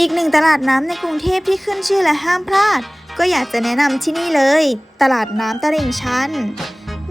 อีกหนึ่งตลาดน้ำในกรุงเทพที่ขึ้นชื่อและห้ามพลาด ก็อยากจะแนะนำที่นี่เลย ตลาดน้ำตลิ่งชัน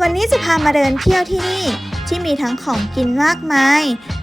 วันนี้จะพามาเดินเที่ยวที่นี่ ที่มีทั้งของกินมากมาย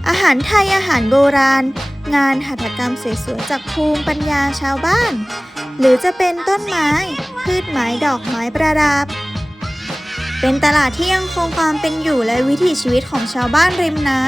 อาหารไทยอาหารโบราณ งานหัตถกรรมสวยๆจากภูมิปัญญาชาวบ้าน หรือจะเป็นต้นไม้ พืชไม้ดอกไม้ประดับ เป็นตลาดที่ยังคงความเป็นอยู่และวิถีชีวิตของชาวบ้านริมน้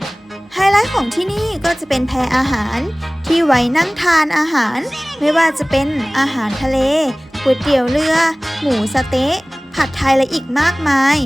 ำไฮไลท์ของที่นี่ก็จะเป็นแพอาหาร ที่ไว้นั่งทานอาหาร ไม่ว่าจะเป็นอาหารทะเลก๋วยเตี๋ยวเรือ หมูสะเต๊ะ ผัดไทยและอีกมากมาย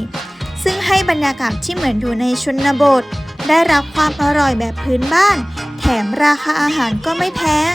ซึ่งให้บรรยากาศที่เหมือนอยู่ในชนบท ได้รับความอร่อยแบบพื้นบ้าน แถมราคาอาหารก็ไม่แพง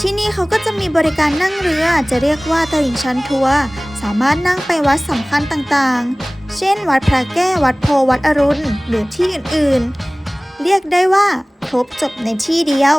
ที่นี่เขาก็จะมีบริการนั่งเรือจะเรียกว่าตลิ่งชันทัวร์สามารถนั่งไปวัดสำคัญต่างๆ เช่น วัดพระแก้ววัดโพวัดอรุณหรือที่อื่นๆ เรียกได้ว่าครบจบในที่เดียว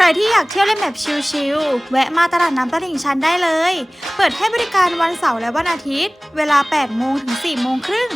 ใครที่อยากเที่ยวเล่นแบบชิลๆ แวะมาตลาดน้ำตลิ่งชันได้เลย เปิดให้บริการวันเสาร์และวันอาทิตย์ เวลา 8 โมงถึง 4 โมงครึ่ง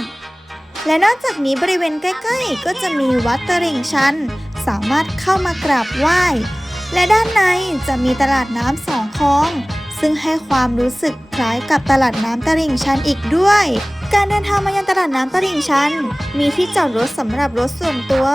และนอกจากนี้บริเวณใกล้ๆ ก็จะมีวัดตลิ่งชัน สามารถเข้ามากราบไหว้ และด้านในจะมีตลาดน้ำสองคลอง ซึ่งให้ความรู้สึกคล้ายกับตลาดน้ำตลิ่งชันอีกด้วยการเดินทางมายังตลาดน้ำตลิ่งชัน มีที่จอดรถสำหรับรถส่วนตัว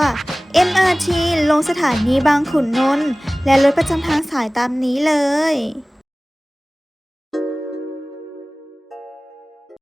MRT ลงสถานีบางขุนนนท์ และรถประจำทางสายตามนี้เลย